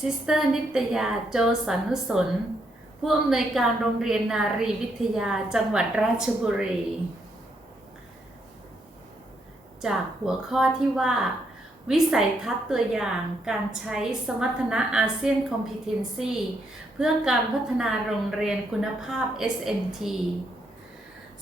ซิสเตอร์นิตยาโจสันุสนผู้อำนวยการโรงเรียนนารีวิทยาจังหวัดราชบุรี จากหัวข้อที่ว่า วิสัยทัศน์ตัวอย่างการใช้สมรรถนะอาเซียนคอมพิเทนซีเพื่อการพัฒนาโรงเรียนคุณภาพ SMT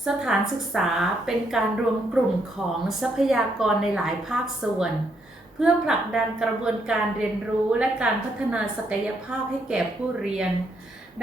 สถานศึกษาเป็นการรวมกลุ่มของทรัพยากรในหลายภาคส่วนเพื่อผลักดันกระบวนการเรียนรู้และการพัฒนาศักยภาพให้แก่ผู้เรียน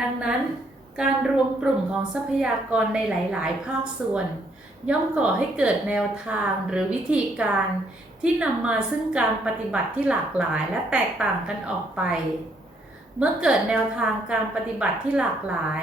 ดังนั้น การรวมกลุ่มของทรัพยากรในหลาย ๆ ภาคส่วน ย่อมก่อให้เกิดแนวทางหรือวิธีการที่นำมาซึ่งการปฏิบัติที่หลากหลายและแตกต่างกันออกไป เมื่อเกิดแนวทางการปฏิบัติที่หลากหลาย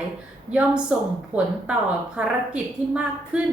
ย่อมส่งผลต่อภารกิจที่มากขึ้น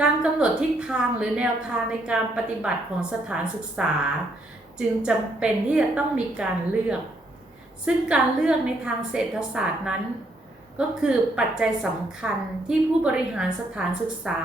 การกำหนดทิศทางหรือแนวทางในการปฏิบัติของสถานศึกษา จึงจำเป็นที่จะต้องมีการเลือก ซึ่งการเลือกในทางเศรษฐศาสตร์นั้น ก็คือปัจจัยสำคัญที่ผู้บริหารสถานศึกษา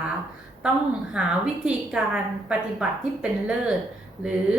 ต้องหาวิธีการปฏิบัติที่เป็นเลิศ หรือ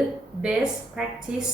best practice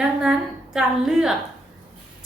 ดังนั้นการเลือก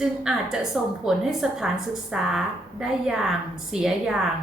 จึงอาจจะส่งผลให้สถานศึกษาได้อย่างเสียอย่าง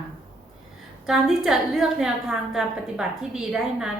การที่จะเลือกแนวทางการปฏิบัติที่ดีได้นั้น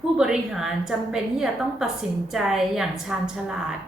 ผู้บริหารจำเป็นที่จะต้องตัดสินใจอย่างชาญฉลาด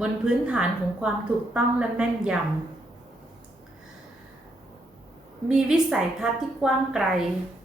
บนพื้นฐานของความถูกต้องและแม่นยำ มีวิสัยทัศน์ที่กว้างไกล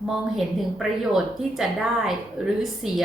มองเห็นถึงประโยชน์ที่จะได้หรือเสีย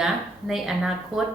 ในอนาคต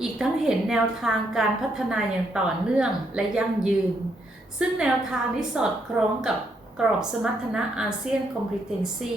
อีกทั้งเห็นแนวทางการพัฒนาอย่างต่อเนื่องและยั่งยืน ซึ่งแนวทางนี้สอดคล้องกับ กรอบสมรรถนะอาเซียน Competency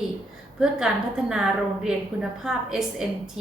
เพื่อการพัฒนาโรงเรียนคุณภาพ SMT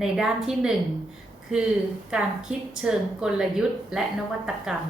ในด้านที่ 1 คือการคิดเชิงกลยุทธ์และนวัตกรรม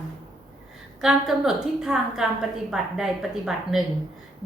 การกำหนดทิศทางการปฏิบัติใดปฏิบัติหนึ่ง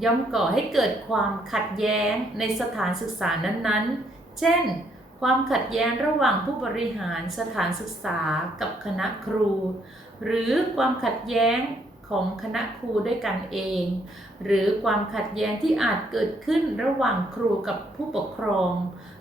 ย่อมก่อให้เกิดความขัดแย้งในสถานศึกษานั้นๆ เช่น ความขัดแย้งระหว่างผู้บริหารสถานศึกษากับคณะครู หรือความขัดแย้ง ของคณะครูด้วยกันเอง หรือความขัดแย้งที่อาจเกิดขึ้นระหว่างครูกับผู้ปกครอง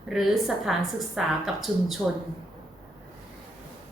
หรือสถานศึกษากับชุมชน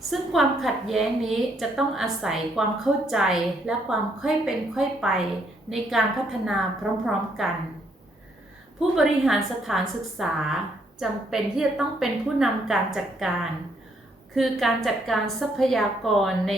ซึ่งความขัดแย้งนี้จะต้องอาศัยความเข้าใจและความค่อยเป็นค่อยไปในการพัฒนาพร้อมๆกัน ผู้บริหารสถานศึกษาจำเป็นที่จะต้องเป็นผู้นำการจัดการ คือการจัดการทรัพยากรใน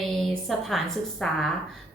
สถานศึกษา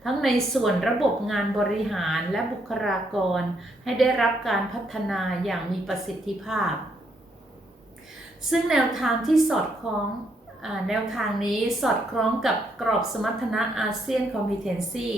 ทั้งในส่วนระบบงานบริหารและบุคลากร ให้ได้รับการพัฒนาอย่างมีประสิทธิภาพ ซึ่งแนวทางที่สอดคล้องอแนวทางนี้สอดคล้องกับกรอบสมรรถนะอาเซียน Competency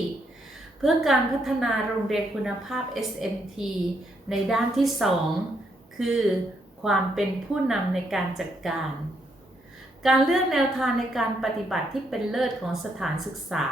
เพื่อการพัฒนาโรงเรียนคุณภาพ SMT ในด้านที่ 2 คือความเป็นผู้นำในการจัดการ การเลือกแนวทางในการปฏิบัติที่เป็นเลิศของสถานศึกษา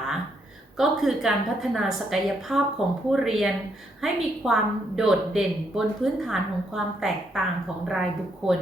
ก็คือการพัฒนาศักยภาพของผู้เรียน ให้มีความโดดเด่นบนพื้นฐานของความแตกต่างของรายบุคคล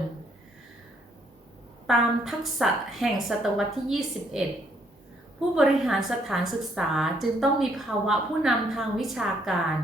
ตามทักษะแห่งศตวรรษที่ 21 ผู้บริหารสถานศึกษาจึงต้องมีภาวะผู้นำทางวิชาการ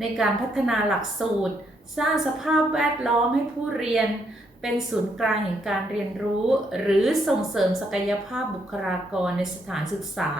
ในการพัฒนาหลักสูตร สร้างสภาพแวดล้อมให้ผู้เรียน เป็นศูนย์กลางแห่งการเรียนรู้ หรือส่งเสริมศักยภาพบุคลากรในสถานศึกษา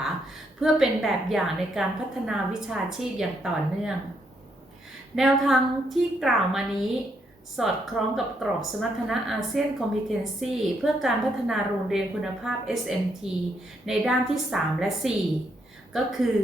เพื่อเป็นแบบอย่างในการพัฒนาวิชาชีพอย่างต่อเนื่อง แนวทางที่กล่าวมานี้สอดคล้องกับกรอบสมรรถนะอาเซียน Competency เพื่อการพัฒนาโรงเรียนคุณภาพ SMT ในด้านที่ 3 และ 4 ก็คือ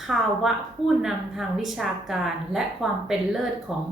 ภาวะผู้นำทางวิชาการและความเป็นเลิศของ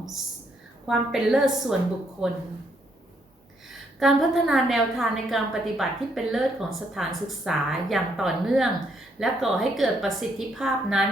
ความเป็นเลิศส่วนบุคคล การพัฒนาแนวทางในการปฏิบัติที่เป็นเลิศของสถานศึกษาอย่างต่อเนื่อง และก่อให้เกิดประสิทธิภาพนั้น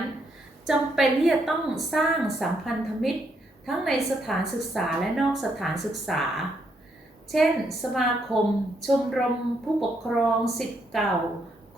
จำเป็นที่จะต้องสร้างสัมพันธมิตร ทั้งในสถานศึกษาและนอกสถานศึกษา เช่น สมาคม ชมรม ผู้ปกครองสิทธิ์เก่า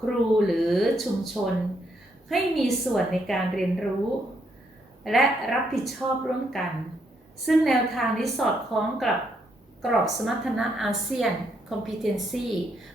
ครูหรือชุมชน ให้มีส่วนในการเรียนรู้ และรับผิดชอบร่วมกัน ซึ่งแนวทางนี้สอดคล้องกับ กรอบสมรรถนะอาเซียน Competency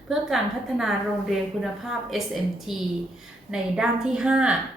เพื่อการพัฒนาโรงเรียนคุณภาพ SMT ในด้านที่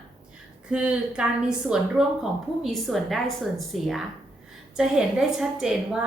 5 คือการมีส่วนร่วมของผู้มีส่วนได้ส่วนเสีย จะเห็นได้ชัดเจนว่า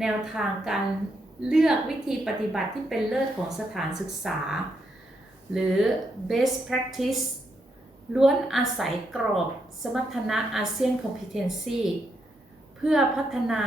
แนวทางการเลือกวิธีปฏิบัติที่เป็นเลิศของสถานศึกษา หรือ best practice ล้วนอาศัยกรอบสมรรถนะอาเซียน competency เพื่อพัฒนา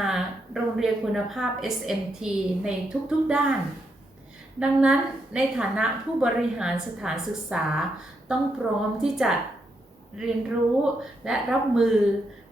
โรงเรียนคุณภาพ SMT ในทุกๆด้าน ดังนั้นในฐานะผู้บริหารสถานศึกษาต้องพร้อมที่จะเรียนรู้และรับมือ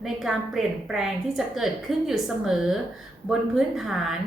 ในการเปลี่ยนแปลงที่จะเกิดขึ้นอยู่เสมอ บนพื้นฐาน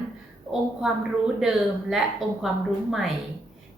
องค์ความรู้เดิมและองค์ความรู้ใหม่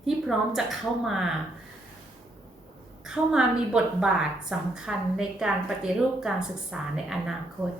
ที่พร้อมจะเข้ามา เข้ามามีบทบาทสำคัญในการปฏิรูปการศึกษาในอนาคต